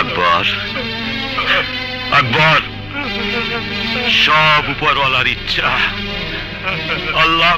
আকবর আকবর সব উপরওয়ালার ইচ্ছা। আল্লাহ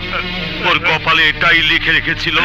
ওর কপালে এটাই লিখে রেখেছিল।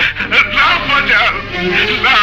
না বাজার না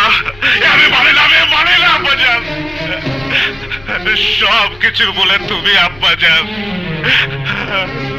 আমি মানে না আমি মানে না বাজার সব কিছু বলে তুমি আব্বাজান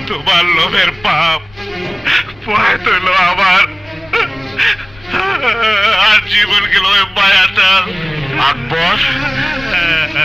তোমার লোভের পাপ পয় তুলো আমার। আর জীবন গেল মায়াটা আকবর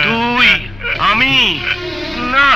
তুই আমি? না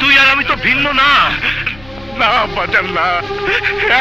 তুই আর আমি তো ভিন্ন না। না বাজার না।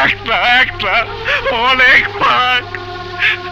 একটা একটা অনেক ভাগ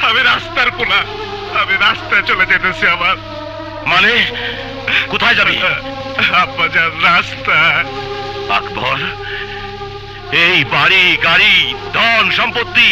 আমি রাস্তার কোনা আমি রাস্তায় চলে যেতেছি আমার মানে? কোথায় যাবি? আব্বাজান রাস্তা। আকবর এই বাড়ি গাড়ি ধন সম্পত্তি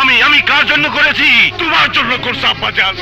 আমি আমি কার জন্য করেছি? তোমার জন্য করছ আব্বাজান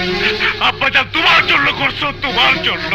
আব্বাজান তোমার জন্য করছ তোমার জন্য।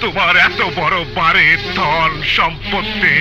তোমার এত বড় বাড়ি ধন সম্পত্তি।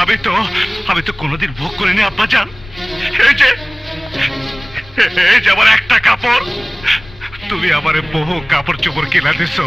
আমি তো আমি তো কোনোদিন ভোগ করিনি আব্বা যান এই যে এই যে আমার একটা কাপড়। তুমি আমার বহু কাপড় চোপড় কিনা দিছো।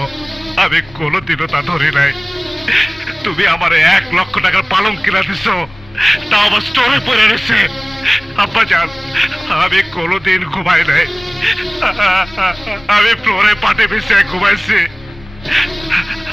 আমি কোনোদিনও তা ধরি নাই। তুমি আমার এক লক্ষ টাকার পালং কিনা দিছো। তা আমার স্টোরে পড়ে রয়েছে। আব্বা যান আমি কোনোদিন ঘুমাই নাই। আমি ফ্লোরে পাটে মিশে ঘুমাইছি।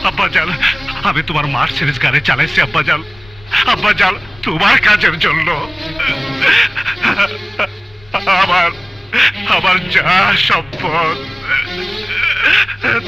আব্বা জান আমি তোমার মার্সিডিজ গাড়ি চালাইছি আব্বা জান আব্বা জান তোমার কাজের জন্য। আমার আমার যা সম্পদ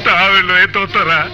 তা হইল এই দোতরা।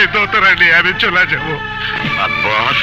এই দোতরা নিয়ে আমি চলে যাব। আকবর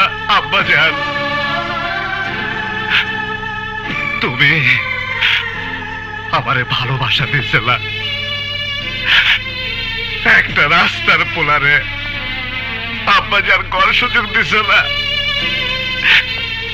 আ- আব্বা জান তুমি আমারে ভালোবাসা দিয়েছিলা। একটা রাস্তার পোলারে আব্বা যার ঘর সুযোগ দিছিল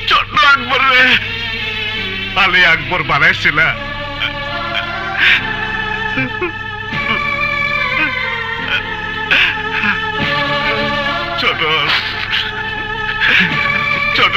ছোট্ট আকবর রে, আলী আকবর বানাইছিল। ছোট ছোট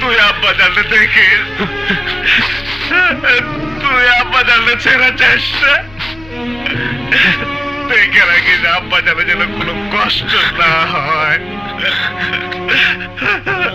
তুই আব্বা জানলে দেখিস জানলে ছেড়ে চাস না? দেখে রাখিস আব্বা জানলে যেন কোনো কষ্ট না হয়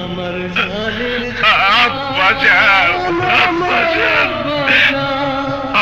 আমার জানের আব্বা জান আব্বা জান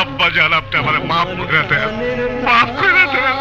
আব্বা জান, আপনি আমার মাফ করে দেন, মাফ করে দেন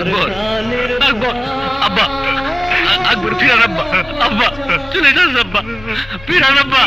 আকবর, আকবর, আব্বা, আকবর ফিরান আব্বা আব্বা চলে যাস আব্বা ফিরান আব্বা।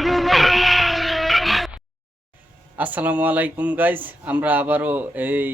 আসসালামু আলাইকুম গাইজ আমরা আবারও এই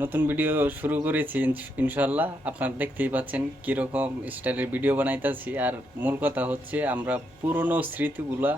নতুন ভিডিও শুরু করেছি ইনশাল্লাহ আপনারা দেখতেই পাচ্ছেন কীরকম স্টাইলের ভিডিও বানাইতেছি। আর মূল কথা হচ্ছে আমরা পুরনো স্মৃতিগুলা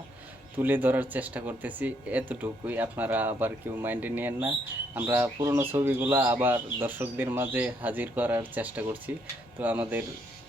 তুলে ধরার চেষ্টা করতেছি, এতটুকুই। আপনারা আবার কেউ মাইন্ডে নিয়েন না। আমরা পুরনো ছবিগুলা আবার দর্শকদের মাঝে হাজির করার চেষ্টা করছি। তো আমাদের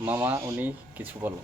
মামা, উনি কিছু বলো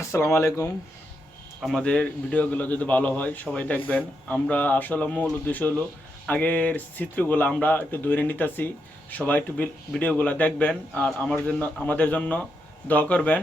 আসসালামু আলাইকুম। আমাদের ভিডিওগুলো যদি ভালো হয়, সবাই দেখবেন। আমরা আসলে মূল উদ্দেশ্য হলো, আগের চিত্রগুলো আমরা একটু ধরে নিতেছি। সবাই একটু ভিডিওগুলো দেখবেন আর আমার জন্য, আমাদের জন্য দোয়া করবেন।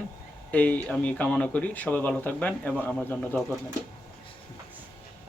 এই আমি কামনা করি। সবাই ভালো থাকবেন এবং আমার জন্য দোয়া করবেন।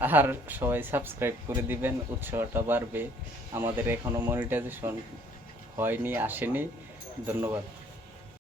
আর সবাই সাবস্ক্রাইব করে দিবেন, উৎসাহটা বাড়বে। আমাদের এখনও মনিটাইজেশন হয়নি, আসেনি। ধন্যবাদ।